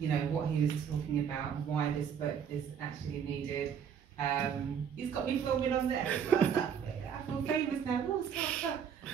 you know, what he was talking about and why this book is actually needed. Um, he's got me filming on there. I feel famous now. Oh.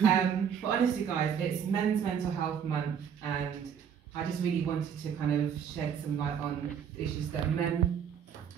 Um, but honestly, guys, it's Men's Mental Health Month, and I just really wanted to kind of shed some light on issues that men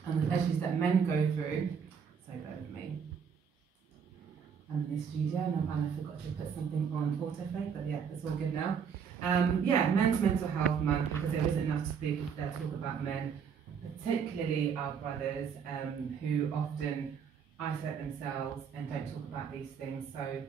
and the issues that men go through. So bear with me. I'm in the studio and I, and I forgot to put something on autoplay, but yeah, it's all good now. Um, yeah, Men's Mental Health Month because there isn't enough to speak, uh, talk about men, particularly our brothers um, who often isolate themselves and don't talk about these things. So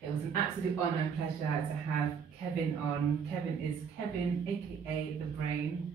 it was an absolute honour and pleasure to have Kevin on. Kevin is Kevin, aka the Brain,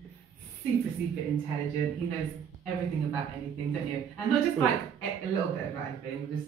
super super intelligent. He knows everything about anything, don't you? And not just like a little bit about anything, just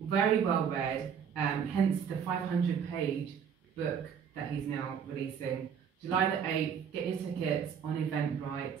very well read. Um, hence the 500 page book that he's now releasing. July the 8th, get your tickets on Eventbrite.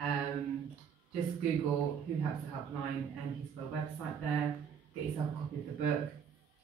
Um, just Google Who Helps the Helpline and he's got a website there. Get yourself a copy of the book.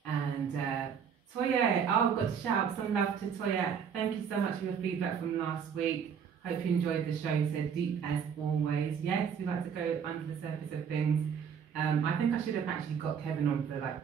And uh, Toya, oh, I've got to shout out some love to Toya. Thank you so much for your feedback from last week. Hope you enjoyed the show. You said deep as always. Yes, we like to go under the surface of things. Um, I think I should have actually got Kevin on for like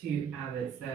two hours, so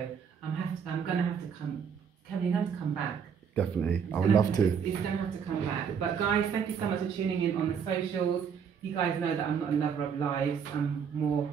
I'm have to, I'm gonna have to come. Kevin, you're gonna have to come back. Definitely, I would love to. He's gonna have to come back. But guys, thank you so much for tuning in on the socials. You guys know that I'm not a lover of lives. I'm more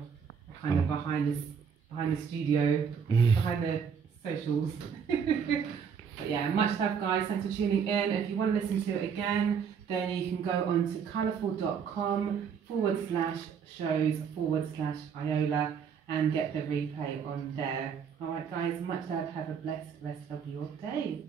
kind of behind this, behind the studio, behind the socials. but yeah, much love, guys. Thanks for tuning in. If you want to listen to it again, then you can go on to colourful.com forward slash shows forward slash Iola and get the replay on there. All right, guys, much love. Have a blessed rest of your day.